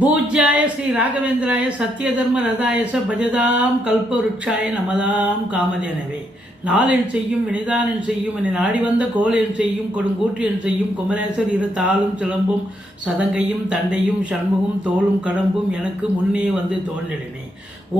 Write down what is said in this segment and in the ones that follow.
பூஜ்யாய ஸ்ரீ ராகவேந்திராய சத்யதர்ம ரதாயச பஜதாம் கல்பவருட்சாய நமதாம் காமதேனவே. நாளென் செய்யும் வினிதானன் செய்யும் என்னை நாடி வந்த கோலென் செய்யும் கொடுங்கூற்றியன் செய்யும் குமரேசர் இரு தாளும் சிலம்பும் சதங்கையும் தண்டையும் சண்முகம் தோளும் கடம்பும் எனக்கு முன்னே வந்து தோன்றினே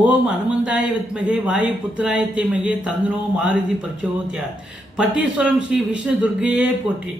ஓம் அனுமந்தாய வித்மகே வாயு புத்திராய தீமகே தந்தனோ மாருதி பிரச்சோத்யார் பட்டீஸ்வரம் ஸ்ரீ விஷ்ணு துர்கையே போற்றி.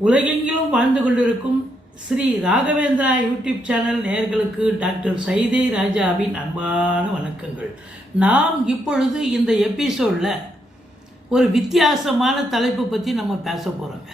உலகெங்கிலும் வாழ்ந்து கொண்டிருக்கும் ஸ்ரீ ராகவேந்திரா யூடியூப் சேனல் நேர்களுக்கு டாக்டர் சைதே ராஜாவின் அன்பான வணக்கங்கள். நாம் இப்பொழுது இந்த எபிசோடில் ஒரு வித்தியாசமான தலைப்பு பற்றி நம்ம பேச போகிறோங்க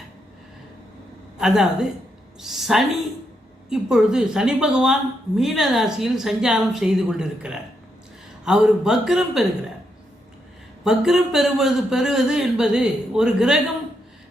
அதாவது சனி இப்பொழுது சனி பகவான் மீன ராசியில் சஞ்சாரம் செய்து கொண்டிருக்கிறார். அவர் பக்ரம் பெறுகிறார். பக்ரம் பெறுவது பெறுவது என்பது ஒரு கிரகம்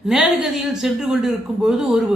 நேர்கதியில் சென்று கொண்டிருக்கும் பொழுது ஒரு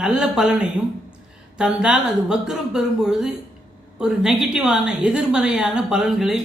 நல்ல பலனையும் தந்தால் அது வக்ரம் பெறும்பொழுது ஒரு நெகட்டிவான எதிர்மறையான பலன்களை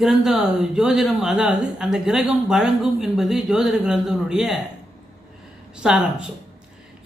கிரந்த ஜோதிடம் அதாவது அந்த கிரகம் வழங்கும் என்பது ஜோதிட கிரந்தனுடைய சாராம்சம்.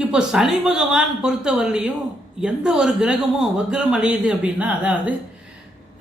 இப்போ சனி பகவான் பொறுத்தவரையிலையும் எந்த ஒரு கிரகமும் வக்ரம் அடையுது அப்படின்னா அதாவது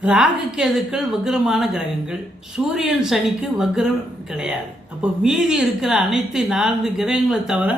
ராகு கேதுக்கள் வக்ரமான கிரகங்கள் சூரியன் சனிக்கு வக்ரம் கிடையாது. அப்போ மீதி இருக்கிற அனைத்து நான்கு கிரகங்களை தவிர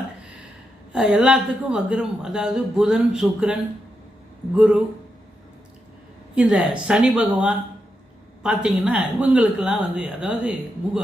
எல்லாத்துக்கும் வக்ரம் அதாவது புதன் சுக்ரன் குரு இந்த சனி பகவான் பார்த்தீங்கன்னா இவங்களுக்கெல்லாம் வந்து அதாவது முக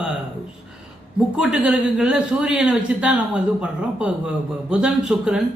முக்கூட்டு கிரகங்களில் சூரியனை வச்சு தான் நம்ம இது பண்ணுறோம் இப்போ புதன் சுக்ரன்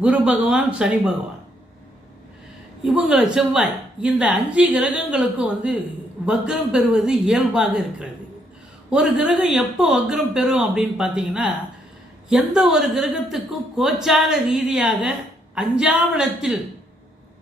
குரு பகவான் சனி பகவான். இவங்களை செவ்வாய் இந்த அஞ்சு கிரகங்களுக்கும் வந்து வக்ரம் பெறுவது இயல்பாக இருக்கிறது. ஒரு கிரகம் எப்போ வக்ரம் பெறும் அப்படின்னு பார்த்தீங்கன்னா எந்த ஒரு கிரகத்துக்கும் கோச்சார ரீதியாக அஞ்சாம் இடத்தில்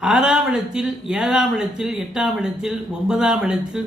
ஆறாம் இடத்தில் ஏழாம் இடத்தில் எட்டாம் இடத்தில் ஒன்பதாம் இடத்தில்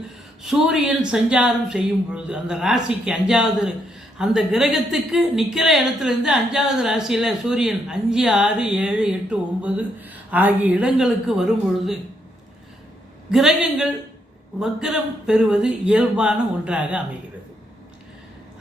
சூரியன் சஞ்சாரம் செய்யும் பொழுது அந்த ராசிக்கு அஞ்சாவது அந்த கிரகத்துக்கு நிற்கிற இடத்துலேருந்து அஞ்சாவது ராசியில் சூரியன் அஞ்சு ஆறு ஏழு எட்டு ஒன்பது ஆகிய இடங்களுக்கு வரும் பொழுது கிரகங்கள் வக்கரம் பெறுவது இயல்பான ஒன்றாக அமையும்.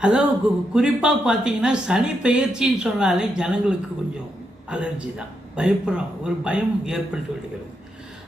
அதாவது குறிப்பாக பார்த்தீங்கன்னா சனி பெயர்ச்சின்னு சொன்னாலே ஜனங்களுக்கு கொஞ்சம் அலர்ஜி தான். பயப்படுறோம் ஒரு பயம் ஏற்பட்டு விடுகிறது.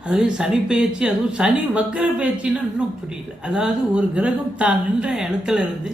அதுவே சனி பெயர்ச்சி அதுவும் சனி வக்கர பெயர்ச்சின்னா இன்னும் புரியல. அதாவது ஒரு கிரகம் தான் நின்ற இடத்துல இருந்து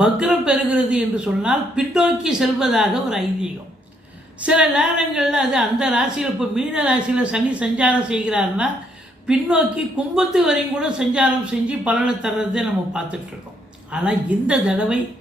வக்ரம் பெறுகிறது என்று சொன்னால் பின்னோக்கி செல்வதாக ஒரு ஐதீகம். சில நேரங்களில் அது அந்த ராசியில் இப்போ மீன ராசியில் சனி சஞ்சாரம் செய்கிறாருன்னா பின்னோக்கி கும்பத்து வரையும் கூட சஞ்சாரம் செஞ்சு பலனை தர்றதை நம்ம பார்த்துட்ருக்கோம் ஆனால் இந்த தடவை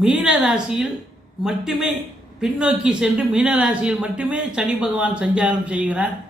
மீனராசியில் மட்டுமே பின்னோக்கி சென்று மீனராசியில் மட்டுமே சனி பகவான் சஞ்சாரம் செய்கிறார்.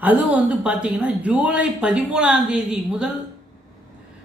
அதுவும் வந்து பார்த்திங்கன்னா ஜூலை பதிமூணாம் தேதி முதல்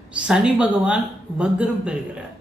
சனி பகவான் வக்ரம் பெறுகிறார்.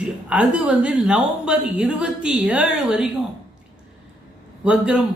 ஜு- அது வந்து நவம்பர் இருபத்தி ஏழு வரைக்கும் வக்ரம்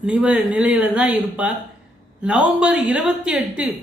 நிவ நிலையில் தான் இருப்பார். நவம்பர் இருபத்தி எட்டு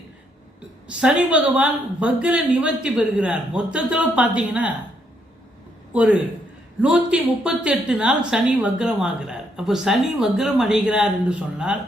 சனி பகவான் வக்ர நிவர்த்தி பெறுகிறார். மொத்தத்தில் பார்த்தீங்கன்னா ஒரு நூற்றி முப்பத்தெட்டு நாள் சனி வக்ரமாகிறார். அப்போ சனி வக்ரம் அடைகிறார் என்று சொன்னால்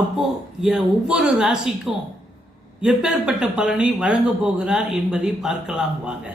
அப்போது ஒவ்வொரு ராசிக்கும் எப்பேற்பட்ட பலனை வழங்கப் போகிறார் என்பதை பார்க்கலாம் வாங்க.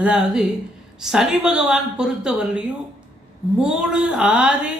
அதாவது சனி பகவான் பொறுத்தவரையிலையும் மூணு ஆறு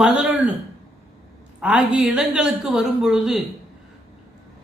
பதினொன்று ஆகிய இடங்களுக்கு வரும் பொழுது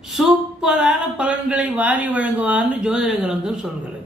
சூப்பரான பலன்களை வாரி வழங்குவார்னு ஜோதிட கிரந்தம் சொல்கிறது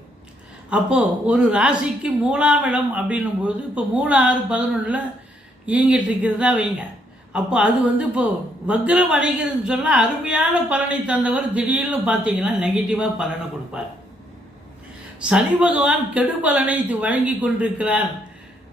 அப்போது ஒரு ராசிக்கு மூணாம் இடம் அப்படின்னும் பொழுது இப்போ மூணு ஆறு பதினொன்றில் இயங்கிட்டு இருக்கிறதா வைங்க. அப்போ அது வந்து இப்போது வக்ரம் அடைகிறதுன்னு சொன்னால் அருமையான பலனை தந்தவர் திடீர்னு பார்த்தீங்கன்னா நெகட்டிவாக பலனை கொடுப்பார். சனி பகவான் கெடு பலனை வழங்கி கொண்டிருக்கிறார்.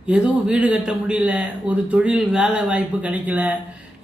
எதுவும் வீடு கட்ட முடியல ஒரு தொழில் வேலை வாய்ப்பு கிடைக்கல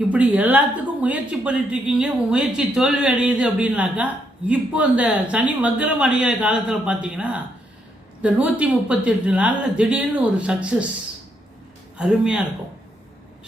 இப்படி எல்லாத்துக்கும் முயற்சி பண்ணிட்டு இருக்கீங்க. முயற்சி தோல்வி அடையுது அப்படின்னாக்கா இப்போ இந்த சனி வக்ரம் அடைகிற காலத்தில் பார்த்தீங்கன்னா இந்த நூற்றி முப்பத்தி எட்டு நாளில் திடீர்னு ஒரு சக்ஸஸ் அருமையாக இருக்கும்.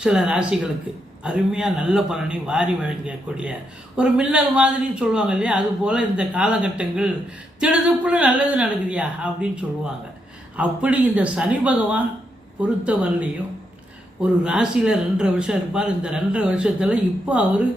சில ராசிகளுக்கு அருமையாக நல்ல பலனை வாரி வழங்கக்கூடிய ஒரு மின்னல் மாதிரின்னு சொல்லுவாங்க இல்லையா? அதுபோல் இந்த காலகட்டங்கள் திடுதுப்புன்னு நல்லது நடக்குதியா அப்படின்னு சொல்லுவாங்க. அப்படி இந்த சனி பகவான் பொறுத்தவரையிலையும் ஒரு ராசியில் ரெண்டரை வருஷம் இருப்பார். இந்த ரெண்டரை வருஷத்தில் இப்போ அவர்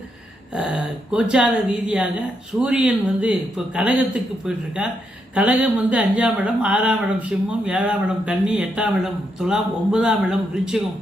கோச்சார ரீதியாக சூரியன் வந்து இப்போ கடகத்துக்கு போயிட்டுருக்கார். கடகம் வந்து அஞ்சாம் இடம் ஆறாம் இடம் சிம்மம் ஏழாம் இடம் கன்னி எட்டாம் இடம் துலாம் ஒன்பதாம் இடம் விருச்சிகம்.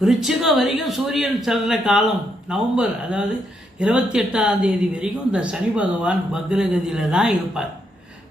விருச்சிகம் வரைக்கும் சூரியன் செல்ற காலம் நவம்பர் அதாவது இருபத்தி எட்டாம் தேதி வரைக்கும் இந்த சனி பகவான் வக்ரகதியில் தான் இருப்பார்.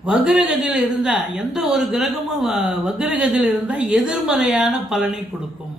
வக்ரகதியில் இருந்தால் எந்த ஒரு கிரகமும் வக்ரகதியில் இருந்தால் எதிர்மறையான பலனை கொடுக்கும்.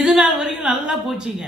இது நாள் வரைக்கும் நல்லா போச்சுங்க.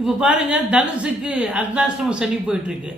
இப்போ பாருங்கள் தனுசுக்கு அர்த்தாஷ்டம சனி போயிட்டுருக்கு.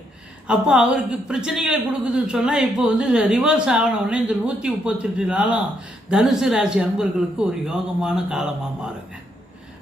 அப்போ அவருக்கு பிரச்சனைகளை கொடுக்குதுன்னு சொன்னால் இப்போ வந்து ரிவர்ஸ் ஆன உடனே இந்த நூற்றி முப்பத்தெட்டு நாளும் தனுசு ராசி அன்பர்களுக்கு ஒரு யோகமான காலமாக மாறுங்க.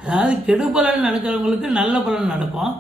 அதாவது கெடுபலன் நடக்கிறவங்களுக்கு நல்ல பலன் நடக்கும்.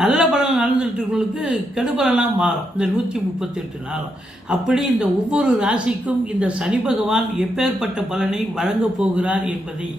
நல்ல பலன் நடந்துட்டுவங்களுக்கு கெடுபலனாக மாறும். இந்த நூற்றி முப்பத்தெட்டு நாளும். அப்படி இந்த ஒவ்வொரு ராசிக்கும் இந்த சனி பகவான் எப்பேற்பட்ட பலனை வழங்கப் போகிறார் என்பதை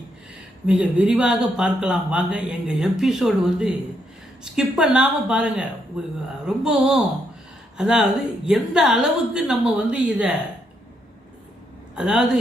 மிக விரிவாக பார்க்கலாம். வாங்க எங்கள் எபிசோடு வந்து ஸ்கிப் பண்ணாமல் பாருங்கள் ரொம்பவும் அதாவது எந்த அளவுக்கு நம்ம வந்து இதை அதாவது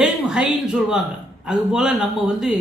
எய்ம் ஹைன்னு சொல்லுவாங்க. அதுபோல் நம்ம வந்து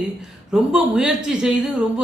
ரொம்ப முயற்சி செய்து ரொம்ப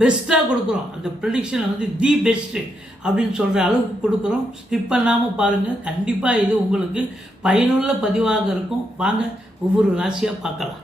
பெஸ்ட்டாக கொடுக்குறோம். அந்த ப்ரெடிக்ஷனை வந்து தி பெஸ்ட்டு அப்படின்னு சொல்கிற அளவுக்கு கொடுக்குறோம். ஸ்கிப் பண்ணாமல் பாருங்கள் கண்டிப்பாக இது உங்களுக்கு பயனுள்ள பதிவாக இருக்கும். வாங்க ஒவ்வொரு ராசியாக பார்க்கலாம்.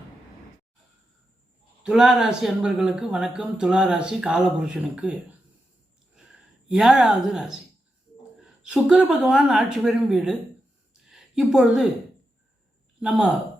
துளாராசி அன்பர்களுக்கு வணக்கம். துளாராசி காலபுருஷனுக்கு ஏழாவது ராசி. சுக்கர பகவான் ஆட்சி பெறும் வீடு. இப்பொழுது நம்ம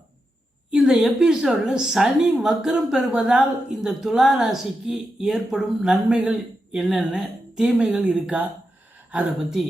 இந்த எபிசோடில் சனி வக்கரம் பெறுவதால் இந்த துலா ராசிக்கு ஏற்படும் நன்மைகள் என்னென்ன தீமைகள் இருக்கா அதை பற்றி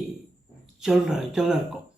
சொல்கிற சொல்ல இருக்கோம்.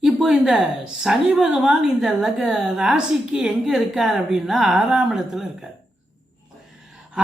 இப்போ இந்த சனி பகவான் இந்த லக ராசிக்கு எங்கே இருக்கார் அப்படின்னா ஆறாம் இடத்துல இருக்கார்.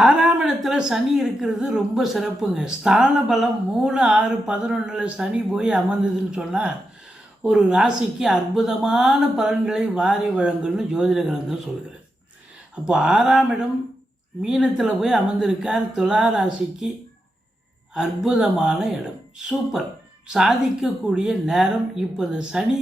ஆறாம் இடத்துல சனி இருக்கிறது ரொம்ப சிறப்புங்க. ஸ்தான பலம் மூணு ஆறு பதினொன்றில் சனி போய் அமர்ந்ததுன்னு சொன்னால் ஒரு ராசிக்கு அற்புதமான பலன்களை வாரி வழங்குன்னு ஜோதிட கிரந்தம் சொல்கிறது அப்போ ஆறாம் இடம் மீனத்தில் போய் அமர்ந்திருக்கார். துலா ராசிக்கு அற்புதமான இடம். சூப்பர். சாதிக்கக்கூடிய நேரம் இப்போ இந்த சனி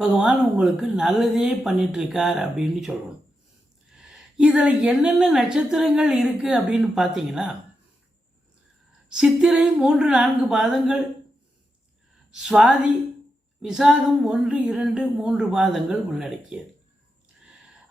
பகவான் உங்களுக்கு நல்லதே பண்ணிகிட்ருக்கார் அப்படின்னு சொல்லணும். இதில் என்னென்ன நட்சத்திரங்கள் இருக்குது அப்படின்னு பார்த்தீங்கன்னா சித்திரை மூன்று நான்கு பாதங்கள் சுவாதி விசாகம் ஒன்று இரண்டு மூன்று பாதங்கள் உள்ளடக்கியது.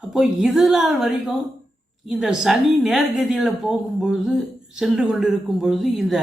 அப்போ இது நாள் வரைக்கும் இந்த சனி நேர்கதியில் போகும்பொழுது சென்று கொண்டிருக்கும் பொழுது இந்த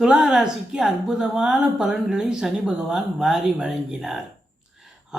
துலா ராசிக்கு அற்புதமான பலன்களை சனி பகவான் வாரி வழங்கினார்.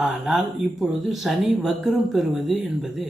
ஆனால் இப்பொழுது சனி வக்ரம் பெறுவது என்பது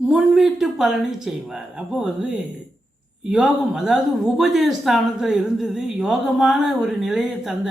முன்வீட்டு பலனை செய்வார். அப்போ வந்து யோகம் அதாவது உபஜயஸ்தானத்தில் இருந்தது யோகமான ஒரு நிலையை தந்த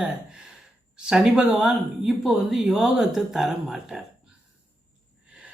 சனி பகவான் இப்போ வந்து யோகத்தை தர மாட்டார்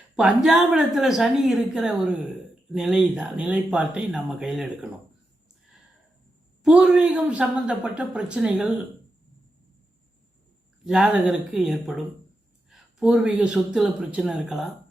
இப்போ அஞ்சாம் இடத்துல சனி இருக்கிற ஒரு நிலை தான் நிலைப்பாட்டை நம்ம கையில் எடுக்கணும். பூர்வீகம் சம்பந்தப்பட்ட பிரச்சனைகள் ஜாதகருக்கு ஏற்படும். பூர்வீக சொத்தில் பிரச்சனை இருக்கலாம்.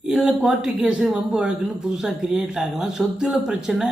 இல்லை கோர்ட்டு கேஸு வம்பு வழக்குன்னு புதுசாக கிரியேட் ஆகலாம். சொத்தில் பிரச்சனை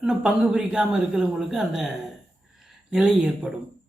இன்னும் பங்கு பிரிக்காமல் இருக்கிறவங்களுக்கு அந்த நிலை ஏற்படும்.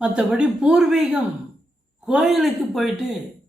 மற்றபடி பூர்வீகம் கோயிலுக்கு போயிட்டு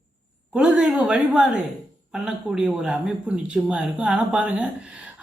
குலதெய்வ வழிபாடு பண்ணக்கூடிய ஒரு அமைப்பு நிச்சயமாக இருக்கும். ஆனால் பாருங்கள்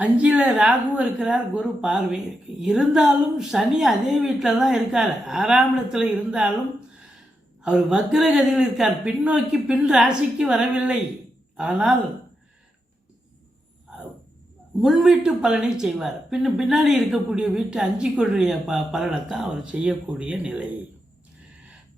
அஞ்சில் ராகுவும் இருக்கிறார் குரு பார்வை இருக்கு. இருந்தாலும் சனி அதே வீட்டில் தான் இருக்கார். ஆறாம் இடத்துல இருந்தாலும் அவர் வக்ரகதியில் இருக்கார். பின்னோக்கி பின் ராசிக்கு வரவில்லை. ஆனால் முன்வீட்டு பலனை செய்வார். பின் பின்னாடி இருக்கக்கூடிய வீட்டு அஞ்சு கொள்ளைய ப பலனைத்தான் அவர் செய்யக்கூடிய நிலை.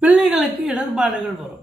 பிள்ளைகளுக்கு இடர்பாடுகள் வரும்.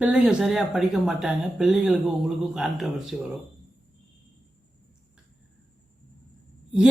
பிள்ளைங்க சரியாக படிக்க மாட்டாங்க. பிள்ளைகளுக்கு உங்களுக்கும் கான்ட்ரவர்சி வரும்.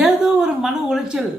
ஏதோ ஒரு மன உளைச்சல்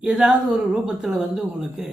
ஏதாவது ஒரு ரூபத்தில் வந்து உங்களுக்கு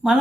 மன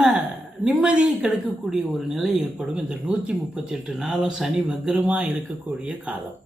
நிம்மதியை கெடுக்கக்கூடிய ஒரு நிலை ஏற்படும். இந்த நூற்றி முப்பத்தெட்டு நாளும் சனி வக்ரமாக இருக்கக்கூடிய காலம்.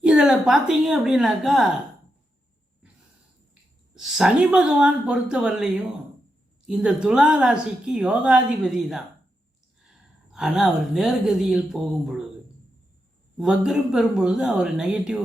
இதில் பார்த்தீங்க அப்படின்னாக்கா சனி பகவான் பொறுத்தவரையிலையும் இந்த துலா ராசிக்கு யோகாதிபதி தான். ஆனால் அவர் நேர்கதியில் போகும் பொழுது வக்ரம் பெறும் பொழுது அவர் நெகட்டிவ்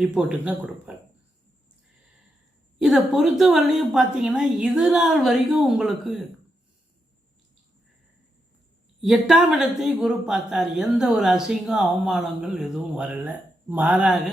ரிப்போர்ட்டு தான் கொடுப்பார். இதை பொறுத்தவரையிலையும் பார்த்தீங்கன்னா இது நாள் வரைக்கும் உங்களுக்கு எட்டாம் இடத்தை குரு பார்த்தார். எந்த ஒரு அசிங்கம் அவமானங்கள் எதுவும் வரலை. மாறாக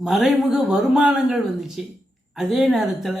மறைமுக வருமானங்கள் வந்துச்சு. அதே நேரத்தில்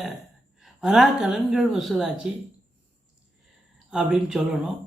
வரா கடன்கள் வசூலாச்சு அப்படின்னு சொல்லணும்.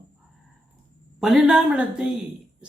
பன்னிரெண்டாம் இடத்தை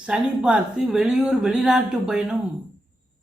சனி பார்த்து வெளியூர் வெளிநாட்டு பயணம்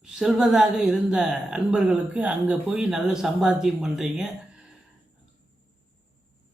செல்வதாக இருந்த அன்பர்களுக்கு அங்கே போய் நல்ல சம்பாத்தியம் பண்ணுறீங்க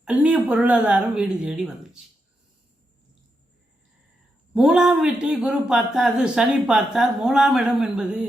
அந்நிய பொருளாதாரம் வீடு தேடி வந்துச்சு. மூணாம் வீட்டை குரு பார்த்தா அது சனி பார்த்தால் மூணாம் இடம் என்பது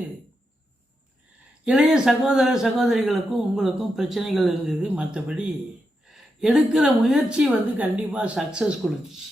இளைய சகோதர சகோதரிகளுக்கும் உங்களுக்கும் பிரச்சனைகள் இருந்தது. மற்றபடி எடுக்கிற முயற்சி வந்து கண்டிப்பாக சக்ஸஸ் கொடுத்துச்சு.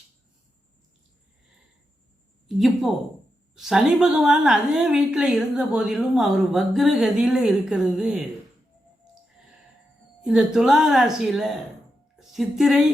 இப்போது சனி பகவான் அதே வீட்டில் இருந்த போதிலும் அவர் வக்ரகதியில் இருக்கிறது. இந்த துலா ராசியில் சித்திரை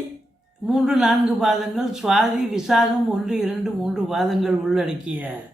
மூன்று நான்கு பாதங்கள் சுவாதி விசாகம் ஒன்று இரண்டு மூன்று பாதங்கள் உள்ளடக்கிய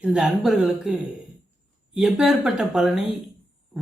இந்த அன்பர்களுக்கு எப்பேற்பட்ட பலனை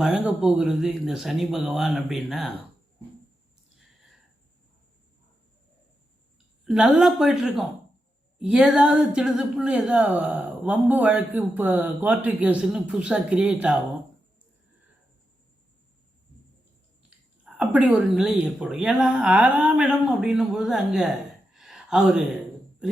வழங்கப் போகிறது இந்த சனி பகவான் அப்படின்னா நல்லா போயிட்டுருக்கோம். ஏதாவது திடுதுப்புன்னு ஏதோ வம்பு வழக்கு இப்போ கோர்ட்டு கேஸுன்னு புதுசாக கிரியேட் ஆகும். அப்படி ஒரு நிலை ஏற்படும். ஏன்னா ஆறாம் இடம் அப்படின்னும் பொழுது அங்கே அவர்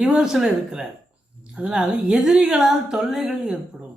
ரிவர்ஸில் இருக்கிறார். அதனால் எதிரிகளால் தொல்லைகள் ஏற்படும்.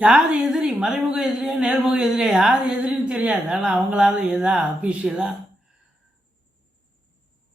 யார் எதிரி? மறைமுக எதிரியா நேர்முக எதிரியா? யார் எதிரின்னு தெரியாது. ஆனால் அவங்களால ஏதா அஃபீஷியலாக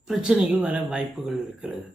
பிரச்சனைகள் வர வாய்ப்புகள் இருக்கிறது.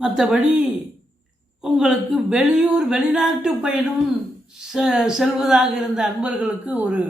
மற்றபடி உங்களுக்கு வெளியூர் வெளிநாட்டு பயணம் செ செல்வதாக இருந்த அன்பர்களுக்கு ஒரு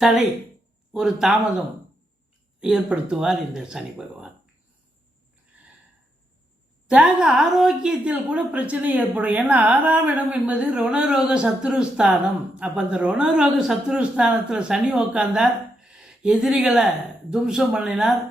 தடை ஒரு தாமதம் ஏற்படுத்துவார் இந்த சனி பகவான். தேக ஆரோக்கியத்தில் கூட பிரச்சனை ஏற்படும். ஏன்னா ஆறாம் இடம் என்பது ருணரோக சத்ருஸ்தானம். அப்போ அந்த ருணரோக சத்ருஸ்தானத்தில் சனி உக்காந்தார். எதிரிகளை தும்சம் பண்ணினார்.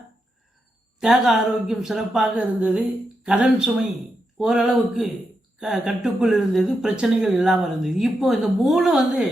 தேக ஆரோக்கியம் சிறப்பாக இருந்தது. கடன் சுமை ஓரளவுக்கு க கட்டுக்குள் இருந்தது. பிரச்சனைகள் இல்லாமல் இருந்தது. இப்போ இந்த மூணு வந்து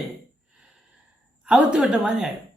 அவுத்து விட்ட மாதிரி ஆகிடும்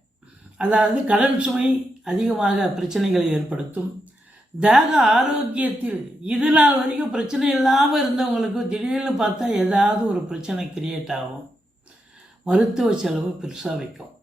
அதாவது கடன் சுமை அதிகமாக பிரச்சனைகளை ஏற்படுத்தும். தேக ஆரோக்கியத்தில் இது நாள் வரைக்கும் பிரச்சனை இல்லாமல் இருந்தவங்களுக்கு திடீர்னு பார்த்தா ஏதாவது ஒரு பிரச்சனை கிரியேட் ஆகும். மருத்துவ செலவு பெருசாக வைக்கும்.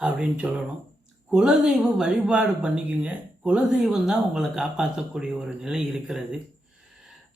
அப்படின்னு சொல்லணும். குலதெய்வ வழிபாடு பண்ணிக்கோங்க. குலதெய்வம் தான் உங்களை காப்பாற்றக்கூடிய ஒரு நிலை இருக்கிறது.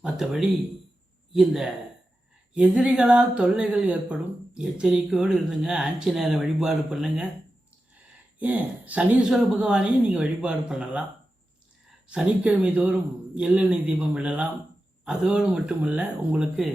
மற்றபடி இந்த எதிரிகளால் தொல்லைகள் ஏற்படும். எச்சரிக்கையோடு இருந்துங்க. ஆஞ்சநேயரை வழிபாடு பண்ணுங்கள் ஏன்? சனீஸ்வர பகவானையும் நீங்கள் வழிபாடு பண்ணலாம். சனிக்கிழமை தோறும் எள்ளெண்ணெய் தீபம் விடலாம். அதோடு மட்டுமல்ல உங்களுக்கு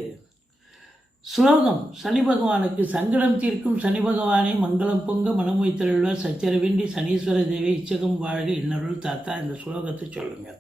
ஸ்லோகம் சனி பகவானுக்கு சங்கடம் தீர்க்கும் சனி பகவானை மங்களம் பொங்க மனம் தருள்வார் சச்சரவின்றி சனீஸ்வர தேவி இச்சகம் வாழ்க இன்னருள் தாத்தா இந்த ஸ்லோகத்தை சொல்லுங்கள்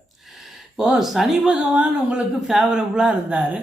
இப்போது சனி பகவான் உங்களுக்கு ஃபேவரபுளாக இருந்தார்.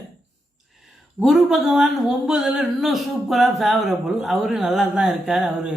குரு பகவான் ஒம்பதில் இன்னும் சூப்பராக ஃபேவரபுள் அவர் நல்லா தான் இருக்கார். அவர்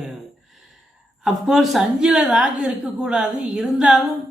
அஃப்கோர்ஸ் அஞ்சில் ராகு இருக்கக்கூடாது. இருந்தாலும்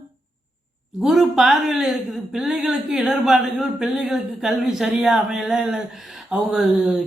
குரு பார்வையில் இருக்குது. பிள்ளைகளுக்கு இடர்பாடுகள் பிள்ளைகளுக்கு கல்வி சரியாக அமையலை இல்லை அவங்க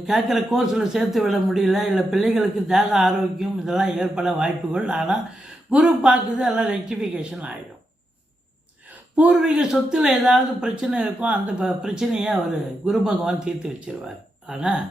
கேட்குற கோர்ஸில் சேர்த்து விட முடியல இல்லை பிள்ளைகளுக்கு தேக ஆரோக்கியம் இதெல்லாம் ஏற்பட வாய்ப்புகள். ஆனால் குரு பார்க்குது எல்லாம் ரெக்டிஃபிகேஷன் ஆகிடும் பூர்வீக சொத்தில் ஏதாவது பிரச்சனை இருக்கும் அந்த ப- பிரச்சனையை அவர் குரு பகவான் தீர்த்து வச்சிருவார். ஆனால்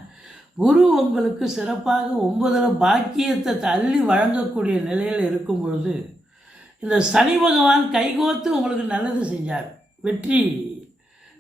குரு உங்களுக்கு சிறப்பாக ஒன்பதில் பாக்கியத்தை தள்ளி வழங்கக்கூடிய நிலையில் இருக்கும் பொழுது இந்த சனி பகவான் கைகோத்து உங்களுக்கு நல்லது செஞ்சார். வெற்றி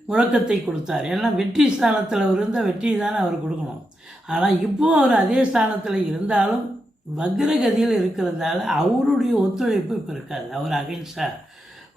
முழக்கத்தை கொடுத்தார். ஏன்னா வெற்றி ஸ்தானத்தில் இருந்தால் வெற்றி தானே அவர் கொடுக்கணும். ஆனால் இப்போ அவர் அதே ஸ்தானத்தில் இருந்தாலும் வக்ரகதியில் இருக்கிறதால அவருடைய ஒத்துழைப்பு இப்போ இருக்காது. அவர் அகிம்சா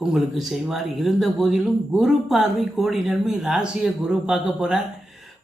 உங்களுக்கு செய்வார். இருந்த போதிலும் குரு பார்வை கோடி நன்மை ராசியை குரு பார்க்க போகிறார்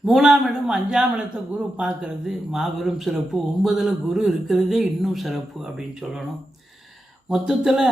மூணாம் இடம் அஞ்சாம் இடத்தை குரு பார்க்கறது மாபெரும் சிறப்பு. ஒன்பதில் குரு இருக்கிறதே இன்னும் சிறப்பு அப்படின்னு சொல்லணும். மொத்தத்தில்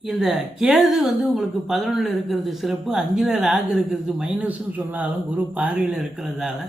இந்த கேது வந்து உங்களுக்கு பதினொன்றில் இருக்கிறது சிறப்பு அஞ்சில் ராகு இருக்கிறது மைனஸ்னு சொன்னாலும் குரு பார்வையில் இருக்கிறதால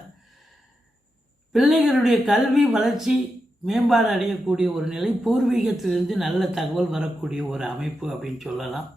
பிள்ளைகளுடைய கல்வி வளர்ச்சி மேம்பாடு அடையக்கூடிய ஒரு நிலை பூர்வீகத்திலிருந்து நல்ல தகவல் வரக்கூடிய ஒரு அமைப்பு அப்படின்னு சொல்லலாம்.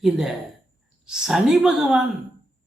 இந்த சனி பகவான்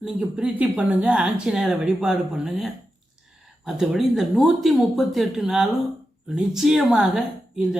நீங்கள் பிரீத்தி பண்ணுங்கள் ஆஞ்சநேயரை வழிபாடு பண்ணுங்கள் மற்றபடி இந்த நூற்றி முப்பத்தி எட்டு நாளும் நிச்சயமாக இந்த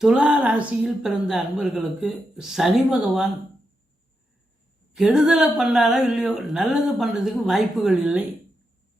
துலா ராசியில் பிறந்த அன்பர்களுக்கு சனி பகவான் கெடுதலை பண்ணாலோ இல்லையோ நல்லது பண்ணுறதுக்கு வாய்ப்புகள் இல்லை.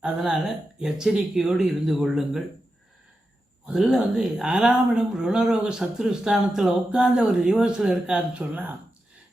அதனால் எச்சரிக்கையோடு இருந்து கொள்ளுங்கள். முதல்ல வந்து ஆறாம் இடம் ருணரோக சத்ருஸ்தானத்தில் உட்கார்ந்த ஒரு ரிவர்ஸில் இருக்காருன்னு சொன்னால்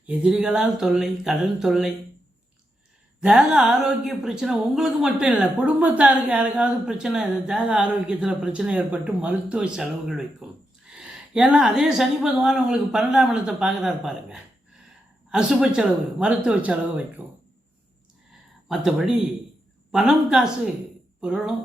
எதிரிகளால் தொல்லை கடன் தொல்லை தேக ஆரோக்கிய பிரச்சனை உங்களுக்கு மட்டும் இல்லை குடும்பத்தாருக்கு யாருக்காவது பிரச்சனை தேக ஆரோக்கியத்தில் பிரச்சனை ஏற்பட்டு மருத்துவ செலவுகள் வைக்கும். ஏன்னா அதே சனி பகவான் உங்களுக்கு பன்னெண்டாம் இடத்தை பார்க்குறாரு பாருங்கள் அசுப செலவு மருத்துவ செலவு வைக்கும். மற்றபடி பணம் காசு பொருளும்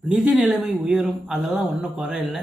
நிதி நிலைமை உயரும். அதெல்லாம் ஒன்றும் குறை இல்லை.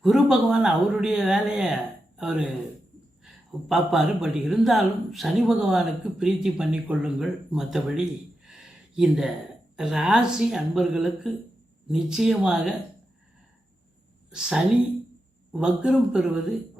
குரு பகவான் அவருடைய வேலையை அவர் பார்ப்பார். பட் இருந்தாலும் சனி பகவானுக்கு பிரீத்தி பண்ணி கொள்ளுங்கள். மற்றபடி இந்த ராசி அன்பர்களுக்கு நிச்சயமாக சனி வக்ரம் பெறுவது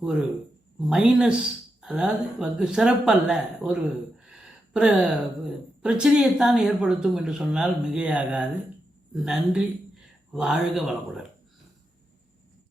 ஒரு மைனஸ் அதாவது வக்கு சிறப்பல்ல ஒரு பிர பிரச்சனையைத்தான் ஏற்படுத்தும் என்று சொன்னால் மிகையாகாது. நன்றி வாழ்க வளமுடன்.